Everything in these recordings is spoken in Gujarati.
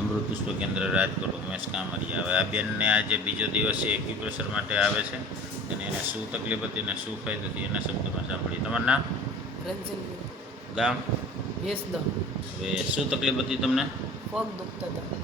અમૃત પુષ્પ કેન્દ્ર રાજકોટ ઉમેશ કામરિયા હવે આ બેનને આજે બીજો દિવસ છે એક્યુપ્રેશર માટે આવે છે અને એને શું તકલીફ હતી અને શું ફાયદો હતી એના શબ્દમાં સાંભળી તમારું નામ? રંજન ગામ? યસદમ હવે શું તકલીફ હતી તમને? પગ દુખતા હતા.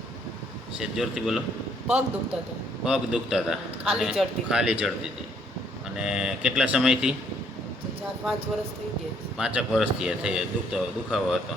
સેજ જોરથી બોલો. પગ દુખતા હતા. પગ દુખતા હતા. ખાલી ચડતી ખાલી ચડતી હતી. અને કેટલા સમયથી? ચાર પાંચ વર્ષ થઈ ગયા. પાંચેક વર્ષથી થઈ દુખતો દુખાવો હતો.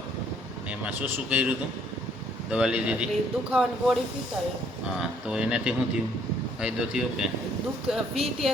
અને એમાં શું શું કર્યું હતું? દવા લીધી. હતી દુખાવાની ગોળી પીતા હા તો એનાથી શું થયું? ફાયદો થયો કે? દુખ પીતી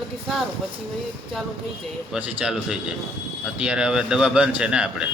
લગી સારું પછી ચાલુ થઈ જાય. પછી ચાલુ થઈ જાય. અત્યારે હવે દવા બંધ છે ને આપણે?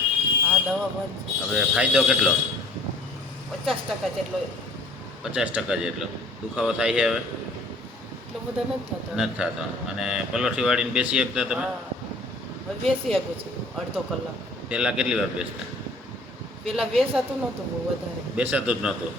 આ દવા બંધ હવે ફાયદો કેટલો? પચાસ ટકા જેટલો. પચાસ ટકા જેટલો. દુખાવો થાય છે હવે? એટલો બધો નથી થતો. નથી થતો. અને પલોઠી વાળીને બેસી શકતા તમે? બેસી શકું છું અડધો કલાક. પહેલાં કેટલી વાર બેસતા? પેલા બેસાતું નહોતું બહુ વધારે. બેસાતું જ નહોતું.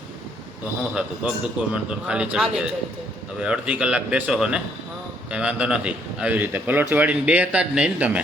તો શું થતું? પગ દુખવા માંડતો ને ખાલી હા, ચડી ચડી જાય. જાય. હવે અડધી કલાક બેસો હો ને? હા. કંઈ વાંધો નથી. આવી રીતે. પલોઠી વાળીને બેહતા જ નહીં ને તમે?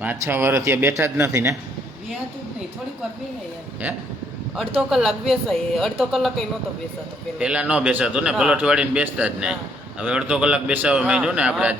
પાંચ છ વર્ષથી બેઠા જ નથી ને? બેહાતું જ નહીં. થોડીક વાર બેહાય હે અડધો કલાક બેસાય. અડધો કલાક નહોતો બેસાતો પેલા. પહેલાં ન બેસાતું ને? હા. પલોઠી વાળીને બેસતા જ નહીં. હવે અડધો કલાક બેસાવા હા, માંડ્યો ને આપણે આજ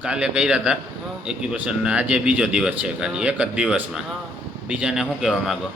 કાલે કર્યા હતા. હા. એક્યુપેશન આજે બીજો દિવસ છે ખાલી. હા. એક જ દિવસમાં. હા. બીજાને શું કહેવા માંગો?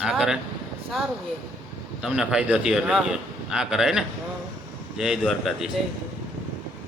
આ કરાય સારું તમને ફાયદો થયો એટલે આ કરાય ને? જય દ્વારકાધીશ.